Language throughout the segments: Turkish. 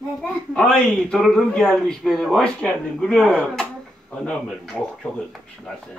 Neden? Ay torunum gelmiş benim. Hoş geldin gülüm. Anam benim. Oh çok özlemişim lan seni.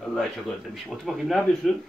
Vallahi çok özlemişim. Otur bakayım ne yapıyorsun?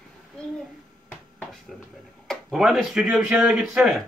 İyi. Aslanım benim. Babaanne stüdyoya bir şeyler getirsene.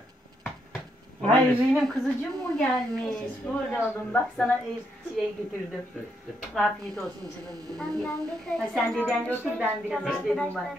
Ay benim kızıcım mu gelmiş? Burada oğlum bak sana e, şey getirdim. Afiyet olsun canım. Birkaç Ha, sen deden şey ben biraz istedim bak.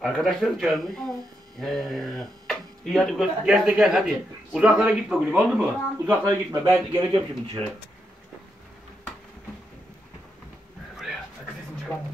Arkadaşlarım çağırmış. Evet. He. İyi hadi gö- gel de gel hadi. Uzaklara gitme gülüm oldu mu? Uzaklara gitme. Ben geleceğim şimdi dışarı. Buraya. Sakın sesini çıkarma.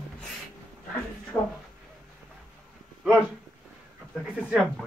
Sakın sesini çıkarma. Dur. Sakın sesini yapma.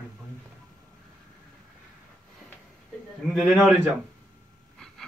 Şimdi dedeni arayacağım.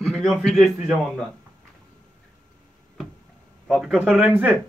Bir milyon fidye isteyeceğim ondan. Fabrikatör Remzi.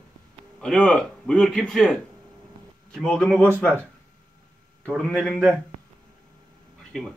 Alo buyur kimsin? Kim olduğumu boş ver. Torunun elimde. Kim o?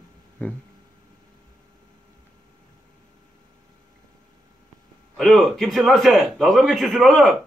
Alo kimsin lan sen? Dalga mı geçiyorsun oğlum?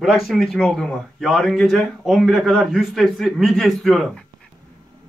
Bırak şimdi kim olduğumu. Yarın gece 11'e kadar 100 tepsi midye istiyorum.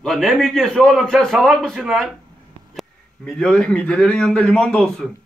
Lan ne midyesi oğlum sen salak mısın lan? Midye, midyelerin yanında limon da olsun.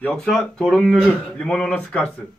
Yoksa torunun ölür. Limonu ona sıkarsın.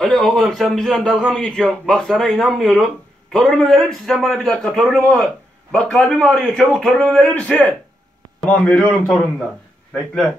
Alo oğlum sen bizden dalga mı geçiyorsun? Bak sana inanmıyorum. Torunumu verir misin sen bana bir dakika torunumu? Bak kalbim ağrıyor çabuk torunumu verir misin? Tamam veriyorum torununa. Bekle.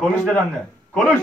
Konuş dedenle. Konuş.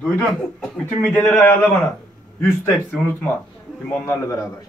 Duydum. Bütün midyeleri ayarla bana. 100 tepsi unutma. Limonlarla beraber.